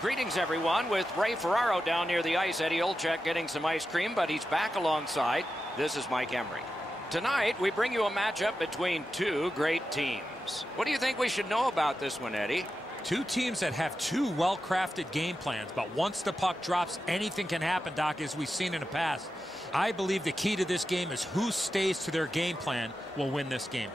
Greetings, everyone, with Ray Ferraro down near the ice. Eddie Olczyk getting some ice cream, but he's back alongside. This is Mike Emrick. Tonight, we bring you a matchup between two great teams. What do you think we should know about this one, Eddie? Two teams that have two well-crafted game plans, but once the puck drops, anything can happen, Doc, as we've seen in the past. I believe the key to this game is who stays to their game plan will win this game.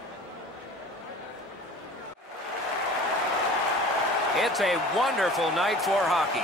It's a wonderful night for hockey.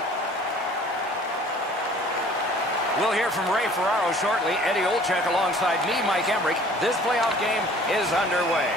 We'll hear from Ray Ferraro shortly. Eddie Olczyk alongside me, Mike Emrick. This playoff game is underway.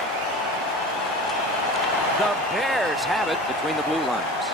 The Bears have it between the blue lines.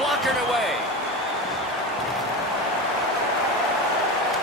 Blockered away.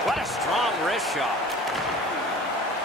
What a strong wrist shot.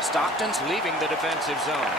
Stockton's leaving the defensive zone.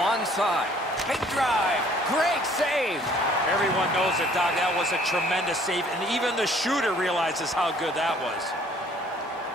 Onside. Big drive. Great save. Everyone knows it, Doc. That was a tremendous save, and even the shooter realizes how good that was.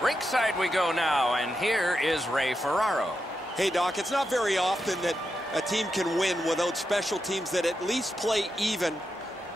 Rinkside we go now, and here is Ray Ferraro. Hey, Doc, it's not very often that a team can win without special teams that at least play even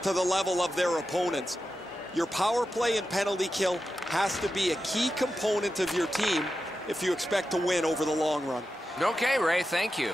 to the level of their opponents. Your power play and penalty kill has to be a key component of your team if you expect to win over the long run. Okay, Ray, thank you.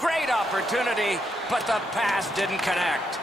Great opportunity, but the pass didn't connect.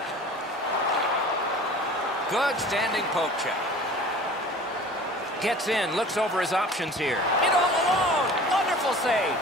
Good standing poke check. Gets in, looks over his options here. In all alone! Wonderful save!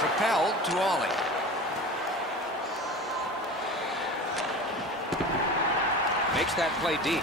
Propelled to Ollie. Makes that play deep.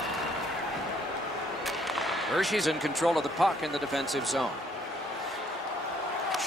Hershey's in control of the puck in the defensive zone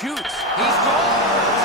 shoots. He scores!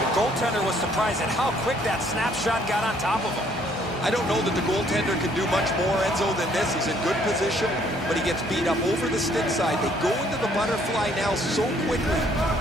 The goaltender was surprised at how quick that snapshot got on top of him. I don't know that the goaltender can do much more, Edzo, than this. He's in good position, but he gets beat up over the stick side. They go into the butterfly now so quickly.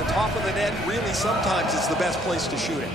The top of the net really sometimes is the best place to shoot it.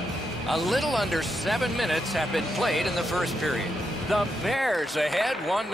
A little under seven minutes have been played in the first period. The Bears ahead 1-0.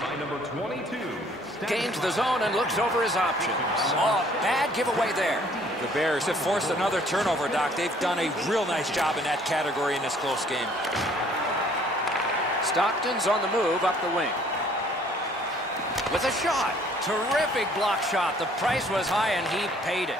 by number 22. Gains the zone and looks over his options. Oh, bad giveaway there. The Bears have forced another turnover, Doc. They've done a real nice job in that category in this close game. Stockton's on the move up the wing. With a shot. Terrific block shot. The price was high and he paid it.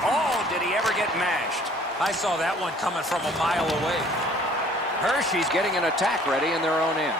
Oh, did he ever get mashed? I saw that one coming from a mile away. Hershey's getting an attack ready in their own end.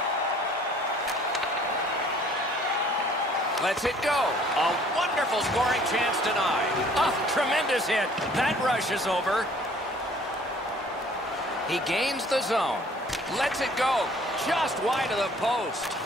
Let's it go. A wonderful scoring chance denied. Oh, tremendous hit. That rush is over. He gains the zone. Lets it go. Just wide of the post.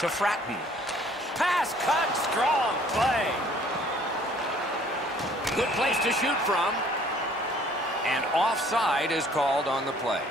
To Fratton. Pass cut. Strong play. Good place to shoot from. And offside is called on the play.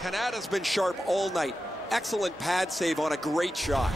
Canada's been sharp all night. Excellent pad save on a great shot.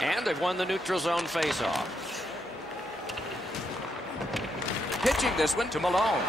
And they've won the neutral zone faceoff. Pitching this one to Malone.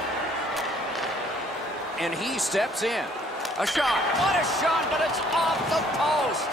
And he steps in. A shot. What a shot, but it's off the post.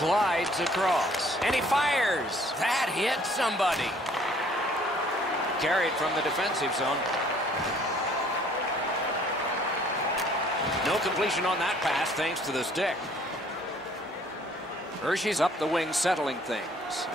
Glides across. And he fires. That hit somebody. Carried from the defensive zone. No completion on that pass thanks to the stick. Hershey's up the wing settling things.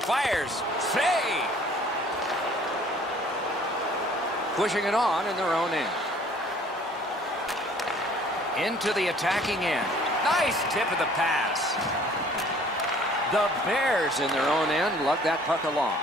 Fires. Save. Pushing it on in their own end. Into the attacking end. Nice tip of the pass. The Bears in their own end lug that puck along.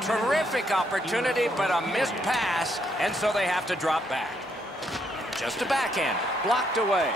Terrific opportunity, but a missed pass, and so they have to drop back. Just a backhand, blocked away.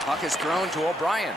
Puck is thrown to O'Brien.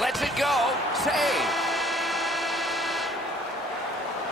Lets it go. Save.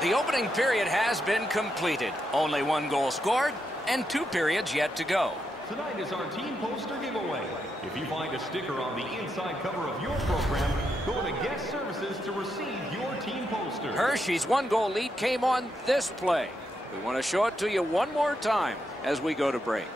The opening period has been completed. Only one goal scored and two periods yet to go. Tonight is our team poster giveaway. If you find a sticker on the inside cover of your program, go to guest services to receive your team poster. Hershey's one-goal lead came on this play. We want to show it to you one more time as we go to break.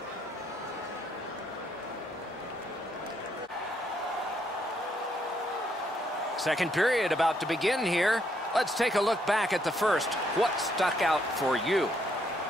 Second period about to begin here. Let's take a look back at the first. What stuck out for you?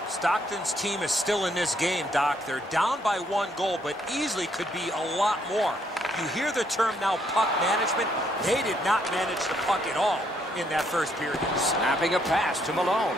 Stockton's team is still in this game, Doc. They're down by one goal, but easily could be a lot more. You hear the term now, puck management. They did not manage the puck at all in that first period. Snapping a pass to Malone.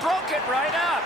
Broke it right up.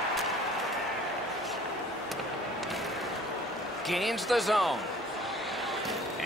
Gains the zone.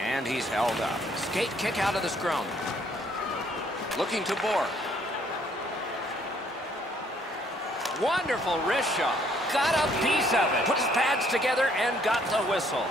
And he's held up. Skate kick out of the scrum. Looking to Bourque. Wonderful wrist shot. Got a piece of it. Put his pads together and got the whistle.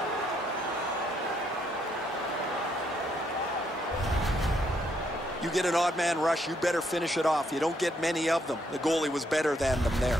You get an odd man rush, you better finish it off. You don't get many of them. The goalie was better than them there.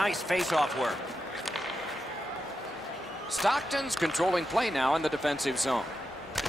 Nice face-off work. Stockton's controlling play now in the defensive zone.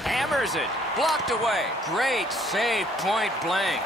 Hammers it. Blocked away. Great save point blank.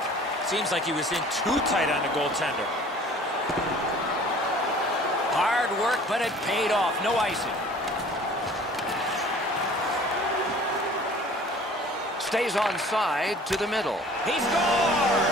Seems like he was in too tight on the goaltender. Hard work, but it paid off. No icing. Stays on side to the middle. He scores!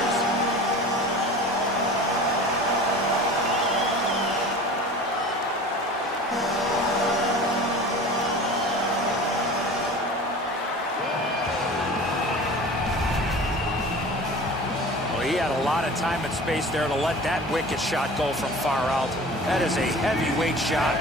Lot of time and space there to let that wicked shot go from far out. That is a heavyweight shot.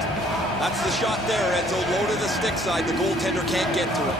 That's the shot there, Edzo. Low to the stick side. The goaltender can't get to it.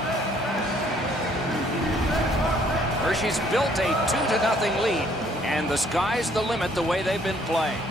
Hershey's built a two to nothing lead, and the sky's the limit the way they've been playing.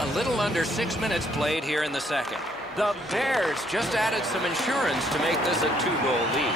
A little under six minutes played here in the second. The Bears just added some insurance to make this a two-goal lead.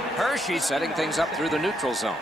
By number 19. Time of the goal, 5 minutes. Hershey setting things up through the neutral zone.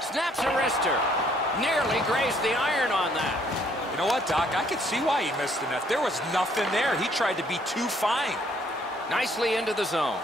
Snaps a wrister. Nearly grazed the iron on that. You know what, Doc? I could see why he missed the net. There was nothing there. He tried to be too fine. Nicely into the zone.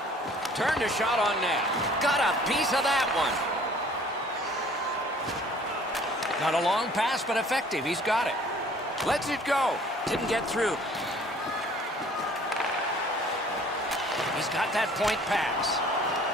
Turned a shot on net. Got a piece of that one. Not a long pass, but effective. He's got it. Lets it go. Didn't get through. Got that point pass.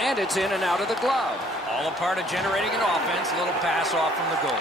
And it's in and out of the glove. All a part of generating an offense. A little pass off from the goal.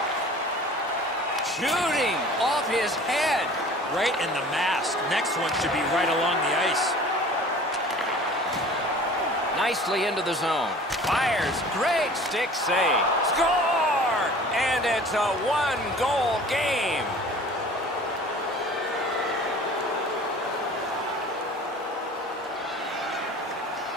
Shooting off his head. Right in the mask. Next one should be right along the ice. Nicely into the zone. Fires. Great stick save. Score! And it's a one-goal game.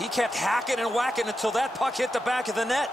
He kept hacking and whacking until that puck hit the back of the net.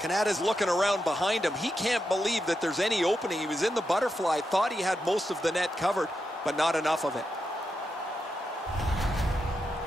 Canada's looking around behind him. He can't believe that there's any opening. He was in the butterfly, thought he had most of the net covered, but not enough of it.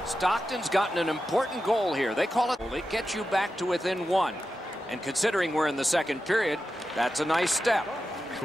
Stockton's gotten an important goal here. They call it, it gets you back to within one. And considering we're in the second period, that's a nice step.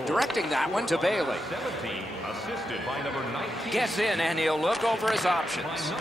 Directing that one to Bailey. 17, assisted by number 19. Gets in and he'll look over his options.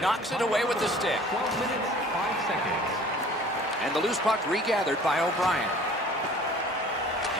By number 7. Knocks it away with the stick. 12 minutes, 5 seconds. And the loose puck regathered by O'Brien.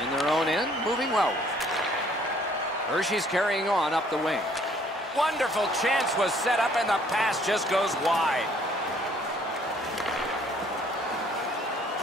In their own end, moving well. Hershey's carrying on up the wing. Wonderful chance was set up and the pass just goes wide.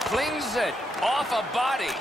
Flings it off a body.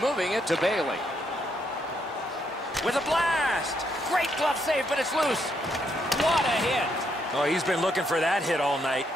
Moving it to Bailey. With a blast. Great glove save, but it's loose. What a hit. Oh, he's been looking for that hit all night.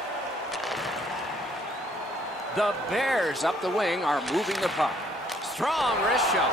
The Bears up the wing are moving the puck. Strong wrist shot.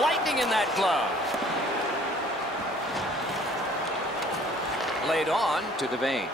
Lightning in that glove. Laid on to Devane.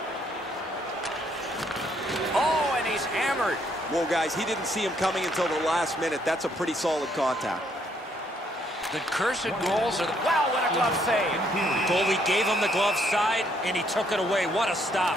Oh, and he's hammered. Well, guys, he didn't see him coming until the last minute. That's a pretty solid contact. The cursed goals are the... Wow, what a glove save. Hmm. Goalie gave him the glove side, and he took it away. What a stop.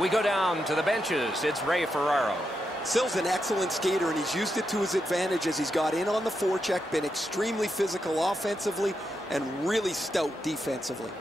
We go down to the benches. It's Ray Ferraro. Sill's an excellent skater, and he's used it to his advantage as he's got in on the forecheck, been extremely physical offensively, and really stout defensively.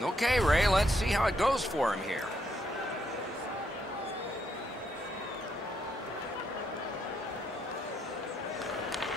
Okay, Ray, let's see how it goes for him here.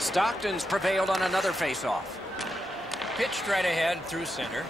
Stockton's prevailed on another faceoff. Pitched right ahead through center.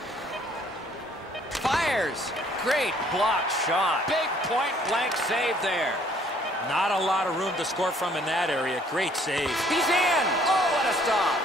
Fires. Great block shot. Big point blank save there. Not a lot of room to score from in that area. Great save. He's in. Oh, what a stop.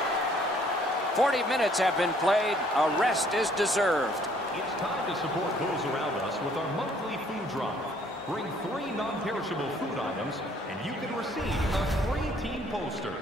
40 minutes have been played. A rest is deserved. It's time to support those around us with our monthly food drive. Bring three non-perishable food items, and you can receive a free team poster.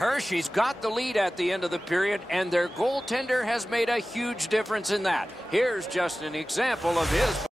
Hershey's got the lead at the end of the period, and their goaltender has made a huge difference in that. Here's just an example of his.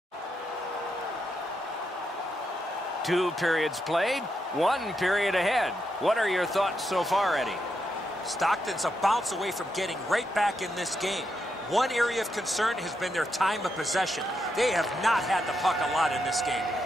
Two periods played, one period ahead. What are your thoughts so far, Eddie? Stockton's a bounce away from getting right back in this game. One area of concern has been their time of possession. They have not had the puck a lot in this game.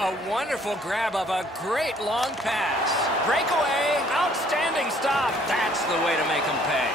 A wonderful grab of a great long pass. Breakaway. Outstanding stop. That's the way to make them pay.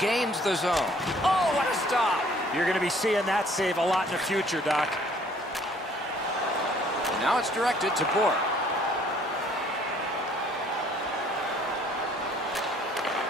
Gains the zone. Oh, what a stop. You're going to be seeing that save a lot in the future, Doc. Now it's directed to Bourque.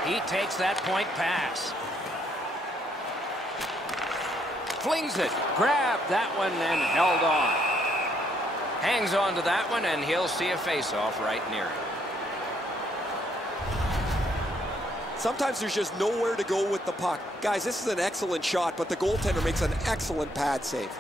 He takes that point pass. Flings it. Grabbed that one and held on. Hangs on to that one, and he'll see a face-off right near him. Sometimes there's just nowhere to go with the puck. Guys, this is an excellent shot, but the goaltender makes an excellent pad save.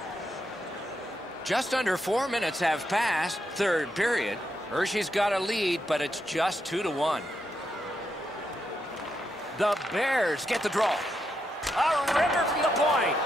Just under four minutes have passed, third period. Hershey's got a lead, but it's just two to one. The Bears get the draw. A ripper from the point.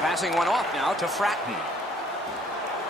Passing one off now to Fratton.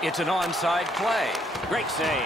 It's an onside play. Great save.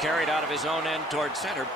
Carried out of his own end toward center.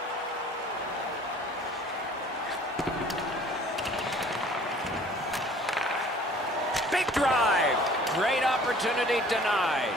Big drive. Great opportunity denied.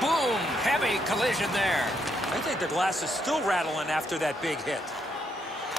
Boom. Heavy collision there. I think the glass is still rattling after that big hit.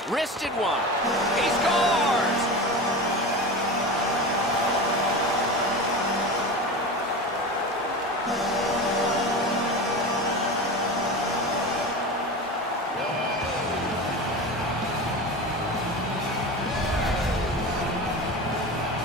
Wristed one. He scores.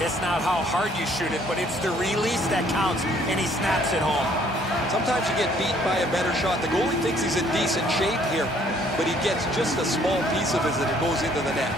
It's not how hard you shoot it, but it's the release that counts, and he snaps it home. Sometimes you get beat by a better shot. The goalie thinks he's in decent shape here, but he gets just a small piece of it as it goes into the net.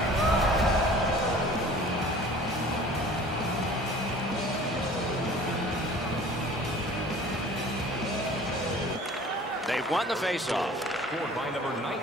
They've won the faceoff. Scored by number 19.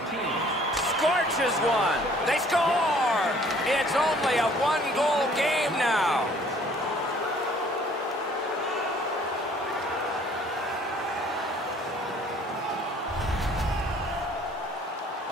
Scorches one. They score. It's only a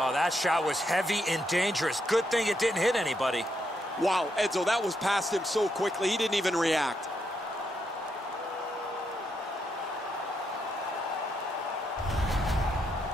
Oh, that shot was heavy and dangerous. Good thing it didn't hit anybody. Wow, Edzo, that was past him so quickly, he didn't even react.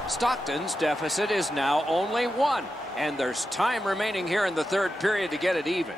Stockton's deficit is now only one, and there's time remaining here in the third period to get it even.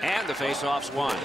And the faceoff's won.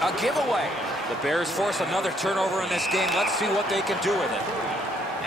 A giveaway. The Bears force another turnover in this game. Let's see what they can do with it.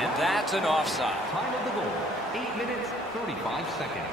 And that's an offside. Time of the goal, 8 minutes, 35 seconds.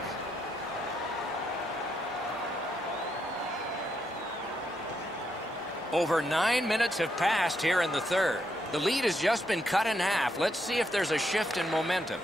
Over nine minutes have passed here in the third. The lead has just been cut in half. Let's see if there's a shift in momentum.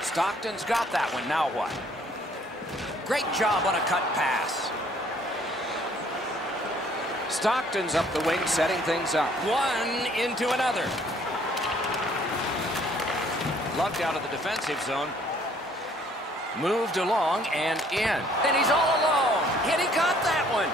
Stockton's got that one. Now what? Great job on a cut pass. Stockton's up the wing, setting things up. One into another. Lugged out of the defensive zone. Moved along and in. And he's all alone. And he got that one.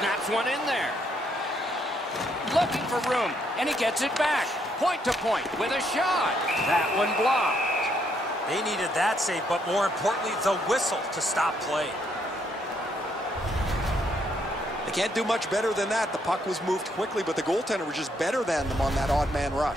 Snaps one in there. Looking for room. And he gets it back. Point to point with a shot. That one blocked. They needed that save, but more importantly, the whistle to stop play. They can't do much better than that. The puck was moved quickly, but the goaltender was just better than them on that odd man rush.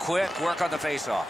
Quick work on the faceoff.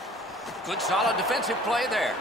Good solid defensive play there.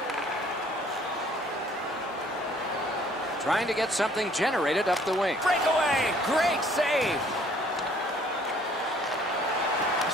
Trying to get something generated up the wing. Breakaway! Great save!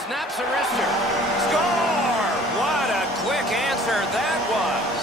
Snaps a wrister. Score! What a quick answer that was.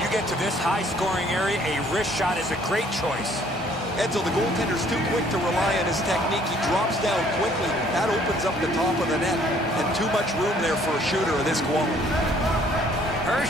You get to this high-scoring area, a wrist shot is a great choice. Edzo, the goaltender's too quick to rely on his technique. He drops down quickly. That opens up the top of the net. And too much room there for a shooter of this quality.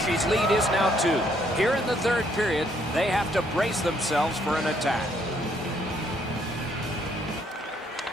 Hershey's lead is now two. Here in the third period, they have to brace themselves for an attack.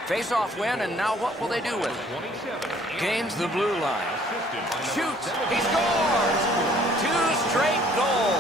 Face-off win, and now what will they do with it? Gains the blue line. Shoots. He scores! Two straight goals.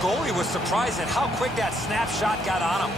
Goalie was surprised at how quick that snapshot got on him.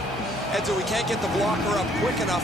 Edzo, he can't get the blocker up quick enough.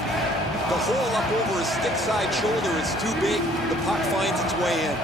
The hole up over his stick side shoulder is too big. The puck finds its way in.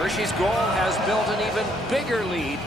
Hershey's goal has built an even bigger lead.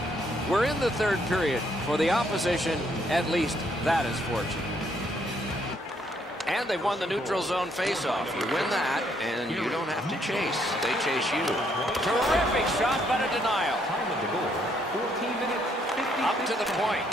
We're in the third period. For the opposition, at least that is fortunate. And they've won the neutral zone faceoff. You win that, and you don't have to chase. They chase you. Terrific shot, but a denial. Time of the goal, 14 minutes, 56 Up to the point.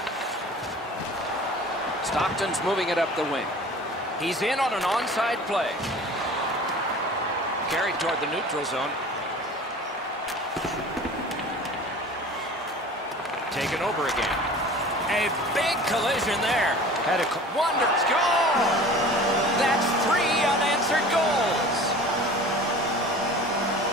Stockton's moving it up the wing. He's in on an onside play. Carried toward the neutral zone. Taken over again. A big collision there. Had a wonder score. That's three unanswered goals.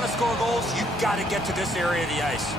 Want to score goals, you've got to get to this area of the ice.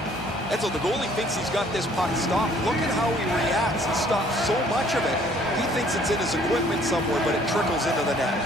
Edzo, the goalie thinks he's got this puck stopped. Look at how he reacts. and stops so much of it. He thinks it's in his equipment somewhere, but it trickles into the net.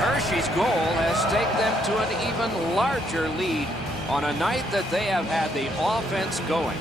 Hershey's goal has taken them to an even larger lead on a night that they have had the offense going.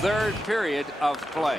Third period of play.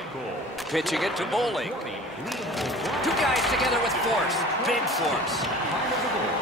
Pitching it to Bowling. Two guys together with force. Big force.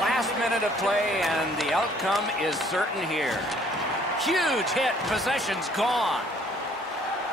Last minute of play, and the outcome is certain here. Huge hit. Possession's gone.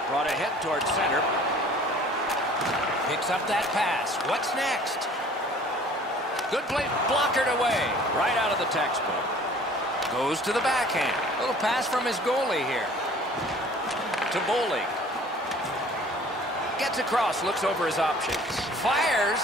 Brought a ahead towards center. Picks up that pass. What's next? Good play, blockered away. Right out of the textbook. Goes to the backhand. Little pass from his goalie here. To Bowling. Gets across, looks over his options. Fires.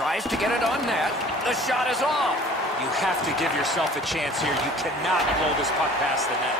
Tries to get it on net. The shot is off. You have to give yourself a chance here. You cannot blow this puck past the net.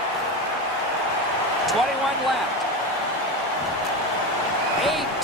21 left.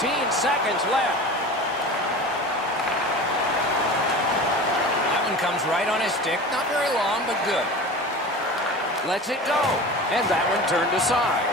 18 seconds left. That one comes right on his stick. Not very long, but good. Lets it go. And that one turned aside.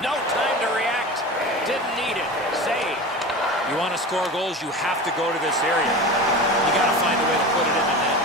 No time to react. Didn't need it. Save. You want to score goals, you have to go to this area. You got to find a way to put it in the net.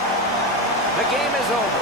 The game is over.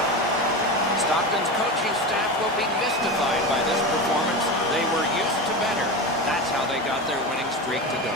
Stockton's coaching staff will be mystified by this performance. They were used to better. That's how they got their winning streak to go.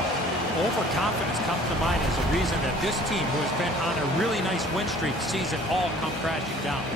Overconfidence comes to mind as a reason that this team, who has been on a really nice win streak, sees it all come crashing down.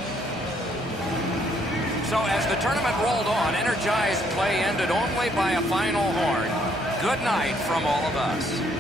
So as the tournament rolled on, energized play ended only by a final horn. Good night from all of us.